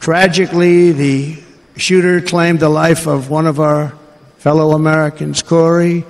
Tragically, the shooter claimed the life of one of our fellow Americans, Corey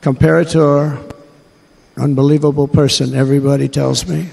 Comperatore. Unbelievable person, everybody tells me.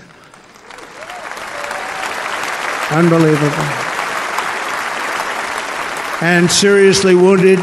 Unbelievable. And seriously wounded,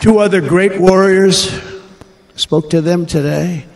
two other great warriors. Spoke to them today.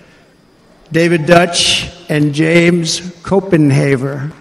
David Dutch and James Copenhaver.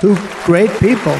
Two great people.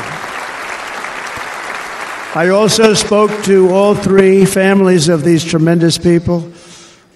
I also spoke to all three families of these tremendous people.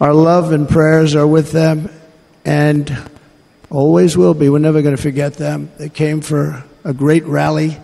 Our love and prayers are with them and always will be. We're never going to forget them. They came for a great rally.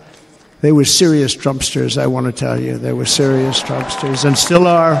They were serious Trumpsters, I want to tell you. They were serious Trumpsters and still are.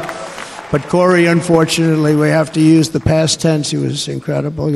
But Corey, unfortunately, we have to use the past tense. He was incredible.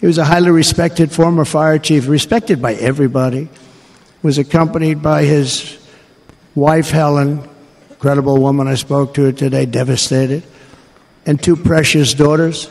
He, was a highly respected former fire chief, respected by everybody. Was accompanied by his wife, Helen, incredible woman. I spoke to today, devastated, and two precious daughters.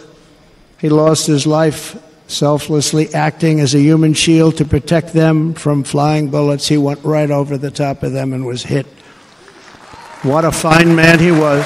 He lost his life selflessly acting as a human shield to protect them from flying bullets. He went right over the top of them and was hit. What a fine man he was.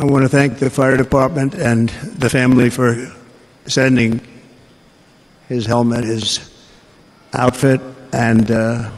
I want to thank the fire department and the family for sending his helmet, his outfit, and uh,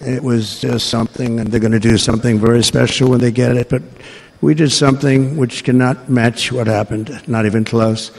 it was just something, and they're going to do something very special when they get it. But we did something which cannot match what happened, not even close.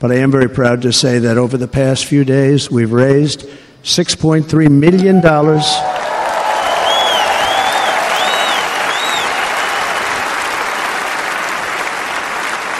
But I am very proud to say that over the past few days, we've raised $6.3 million.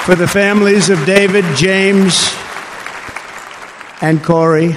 For the families of David, James, and Corey,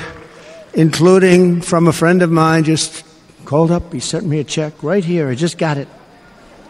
including from a friend of mine, just called up. He sent me a check right here. I just got it.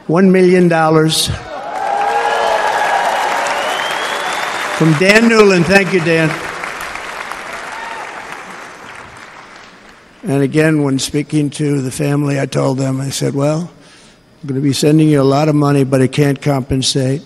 $1 million. From Dan Newlin. Thank you, Dan. And again, when speaking to the family, I told them, I said, well, I'm going to be sending you a lot of money, but it can't compensate.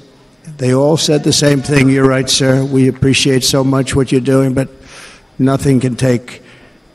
They all said the same thing. You're right, sir. We appreciate so much what you're doing, but nothing can take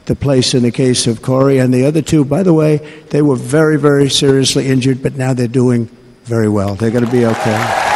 the place in the case of Corey and the other two. By the way, they were very, very seriously injured, but now they're doing very well. They're going to be okay.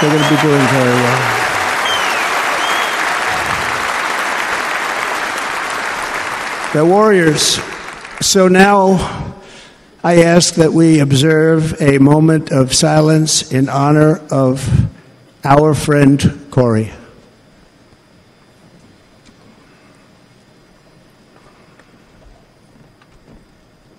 They're going to be doing very well. They're warriors. So now I ask that we observe a moment of silence in honor of our friend Corey.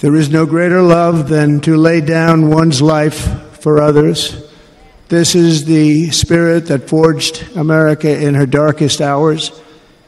There is no greater love than to lay down one's life for others. This is the spirit that forged America in her darkest hours,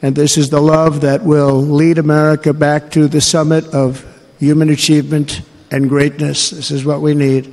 and this is the love that will lead America back to the summit of human achievement and greatness. This is what we need.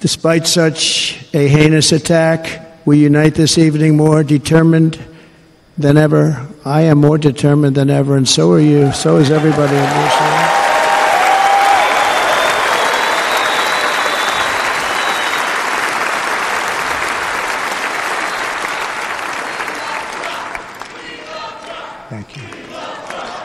Despite such a heinous attack, we unite this evening more determined than ever. I am more determined than ever, and so are you. So is everybody in this room.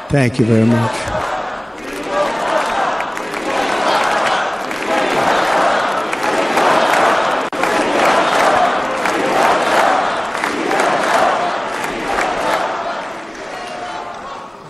Thank you very much.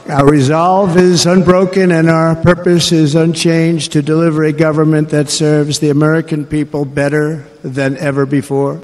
Our resolve is unbroken and our purpose is unchanged to deliver a government that serves the American people better than ever before.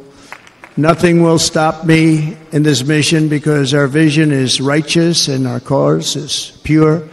Nothing will stop me in this mission because our vision is righteous and our cause is pure.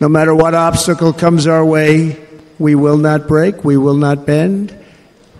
No matter what obstacle comes our way, we will not break, we will not bend,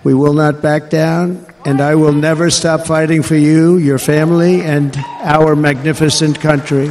we will not back down, and I will never stop fighting for you, your family, and our magnificent country.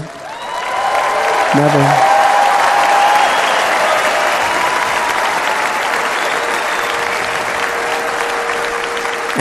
Never.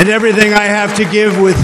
And everything I have to give with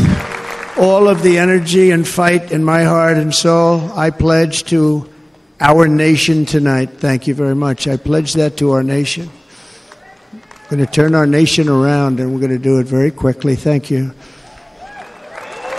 all of the energy and fight in my heart and soul, I pledge to our nation tonight. Thank you very much. I pledge that to our nation. We're going to turn our nation around and we're going to do it very quickly. Thank you.